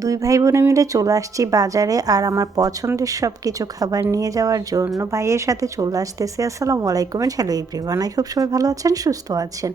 দুই ভাই বোনে মিলে চলে আসছি বাজারে আর আমার পছন্দের সব কিছু খাবার নিয়ে যাওয়ার জন্য ভাইয়ের সাথে চলে আসতেছি। আসসালামু আলাইকুম। হ্যালো এভরিওয়ান, আই খুব সবাই ভালো আছেন, সুস্থ আছেন।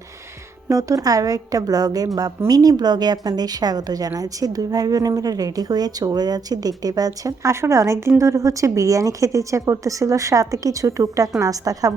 নতুন আরও একটা ব্লগে বা মিনি ব্লগে আপনাদের স্বাগত জানাচ্ছি। দুই ভাই বোনে মিলে রেডি হয়ে চলে যাচ্ছি, দেখতে পাচ্ছেন। আসলে অনেক দিন ধরে হচ্ছে বিরিয়ানি খেতে ইচ্ছা করতেছিল, সাথে কিছু টুকটাক নাস্তা খাব।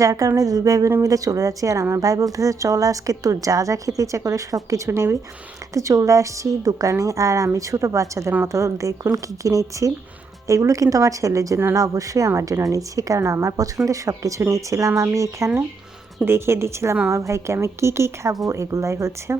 যার কারণে দুই ভাই বোনে মিলে চলে যাচ্ছি আর আমার ভাই বলতেছে, চল আজকে তোর যা যা খেতে ইচ্ছা করে সব কিছু নেবি। তো চলে আসছি দোকানে আর আমি ছোট বাচ্চাদের মতো দেখুন কী কী নিচ্ছি। এগুলো কিন্তু আমার ছেলের জন্য না, অবশ্যই আমার জন্য নিচ্ছি, কারণ আমার পছন্দের সব কিছু নিচ্ছিলাম আমি এখানে। দেখিয়ে দিচ্ছিলাম আমার ভাইকে আমি কি কি খাব, এগুলাই হচ্ছে।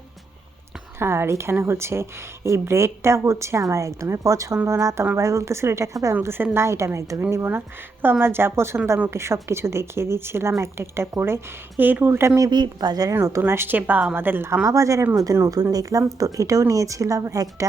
আর এখানে হচ্ছে, এই ব্রেডটা হচ্ছে আমার একদমই পছন্দ না। তো আমার ভাই বলতেছিল, এটা খাবে? আমি বলতেছি, না, এটা আমি একদমই নিব না। তো আমার যা পছন্দ, আমি ওকে সব কিছু দেখিয়ে দিচ্ছিলাম একটা একটা করে। এই রুলটা মেবি বাজারে নতুন আসছে বা আমাদের লামা বাজারের মধ্যে নতুন দেখলাম। তো এটাও নিয়েছিলাম একটা।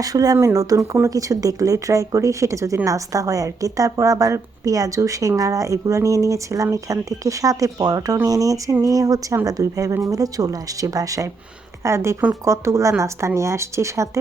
আসলে আমি নতুন কোনো কিছু দেখলেই ট্রাই করি, সেটা যদি নাস্তা হয় আর কি তারপর আবার পেঁয়াজু, সিঙ্গারা এগুলো নিয়ে নিয়েছিলাম এখান থেকে। সাথে পরোটাও নিয়ে নিয়েছি। নিয়ে হচ্ছে আমরা দুই ভাই বোনে মিলে চলে আসছি বাসায়। আর দেখুন কতগুলো নাস্তা নিয়ে আসছি সাথে।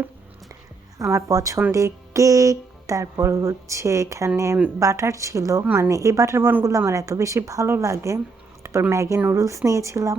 আমার পছন্দের কেক, তারপর হচ্ছে এখানে বাটার ছিল। মানে এই বাটার বনগুলো আমার এত বেশি ভালো লাগে। তারপর ম্যাগি নুডলস নিয়েছিলাম।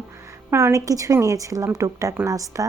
মানে অনেক কিছুই নিয়েছিলাম, টুকটাক নাস্তা।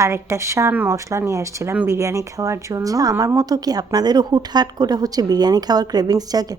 আর একটা শান মশলা নিয়ে আসছিলাম বিরিয়ানি খাওয়ার জন্য। আমার মতো কি আপনাদেরও হুটহাট করে হচ্ছে বিরিয়ানি খাওয়ার ক্রেভিংস জাগে?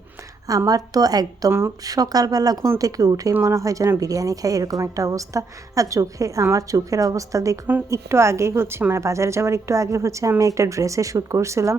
আমার তো একদম সকালবেলা ঘুম থেকে উঠেই মনে হয় যেন বিরিয়ানি খাই এরকম একটা অবস্থা। আর চোখে, আমার চোখের অবস্থা দেখুন, একটু আগেই হচ্ছে মানে বাজারে যাওয়ার একটু আগে হচ্ছে আমি একটা ড্রেসে শ্যুট করছিলাম।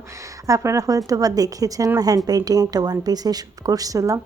আপনারা হয়তো বা দেখেছেন হ্যান্ড পেন্টিং একটা ওয়ান পিসে শ্যুট করছিলাম।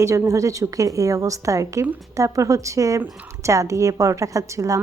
এই জন্য হচ্ছে চোখের এই অবস্থা আর কি। তারপর হচ্ছে চা দিয়ে পরোটা খাচ্ছিলাম।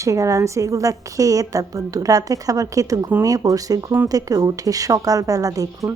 শিকার আনছি, এগুলো খেয়ে তারপর রাতে খাবার খেয়ে তো ঘুমিয়ে পড়ছি। ঘুম থেকে উঠে সকালবেলা দেখুন,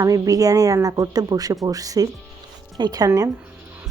আমি বিরিয়ানি রান্না করতে বসে পড়ছি এখানে।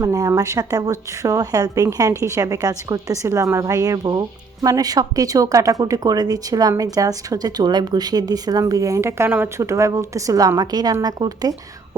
মানে আমার সাথে অবশ্য হেল্পিং হ্যান্ড হিসাবে কাজ করতেছিল আমার ভাইয়ের বউ। মানে সব কিছু কাটাকুটি করে দিচ্ছিল, আমি জাস্ট হচ্ছে চুলায় বসিয়ে দিয়েছিলাম বিরিয়ানিটা। কারণ আমার ছোটো ভাই বলতেছিল আমাকেই রান্না করতে,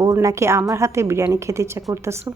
ওর নাকি আমার হাতে বিরিয়ানি খেতে ইচ্ছা করতেছে।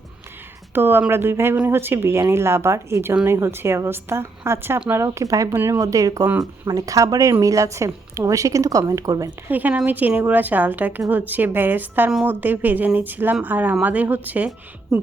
তো আমরা দুই ভাই বোনই হচ্ছে বিরিয়ানি লাভার এই জন্যই হচ্ছে অবস্থা। আচ্ছা আপনারাও কি ভাই বোনের মধ্যে এরকম মানে খাবারের মিল আছে? অবশ্যই কিন্তু কমেন্ট করবেন। এখানে আমি চিনি গুঁড়া চালটাকে হচ্ছে বেরেস্তার মধ্যে ভেজে নিচ্ছিলাম, আর আমাদের হচ্ছে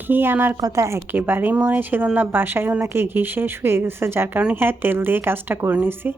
ঘি আনার কথা একেবারেই মনে ছিল না, বাসায়ও নাকি ঘি শেষ হয়ে গেছে, যার কারণে হ্যাঁ তেল দিয়ে কাজটা করে নিছি।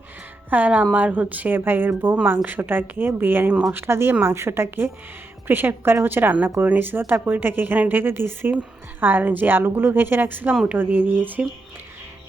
আর আমার হচ্ছে ভাইয়ের বউ মাংসটাকে, বিরিয়ানির মশলা দিয়ে মাংসটাকে প্রেশার কুকারে হচ্ছে রান্না করে নিয়েছিল। তারপর এটাকে এখানে ঢেলে দিয়েছি। আর যে আলুগুলো ভেজে রাখছিলাম, ওটাও দিয়ে দিয়েছি।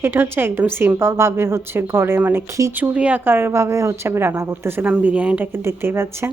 এটা হচ্ছে একদম সিম্পলভাবে হচ্ছে ঘরে মানে খিচুড়ি আকারেরভাবে হচ্ছে আমি রান্না করতেছিলাম। বিরিয়ানিটাকে দেখতেই পাচ্ছেন।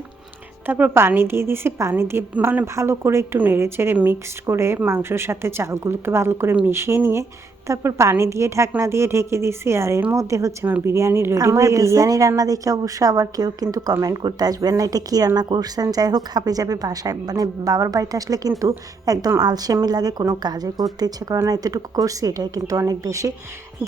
তারপর পানি দিয়ে দিয়েছি। পানি দিয়ে মানে ভালো করে একটু নেড়ে চেড়ে মিক্সড করে মাংসর সাথে চালগুলোকে ভালো করে মিশিয়ে নিয়ে তারপর পানি দিয়ে ঢাকনা দিয়ে ঢেকে দিছি। আর এর মধ্যে হচ্ছে আমার বিরিয়ানি রেডি আমার বিরিয়ানি রান্না দেখে অবশ্য আবার কেউ কিন্তু কমেন্ট করতে আসবেন না। এটা কী রান্না করছেন? যাই হোক খাবে যাবে বাসায়। মানে বাবার বাড়িতে আসলে কিন্তু একদম আলসেমি লাগে কোনো কাজে করতে ইচ্ছে করে না। এতটুকু করছি এটাই কিন্তু অনেক বেশি।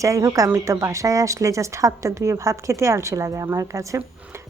যাই হোক আমি তো বাসায় আসলে জাস্ট হাতটা ধুয়ে ভাত খেতে আলসে লাগে আমার কাছে।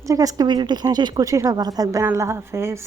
যে আজকে ভিডিওটি এখানে শেষ করছি। সব ভালো থাকবেন। আল্লাহ হাফেজ।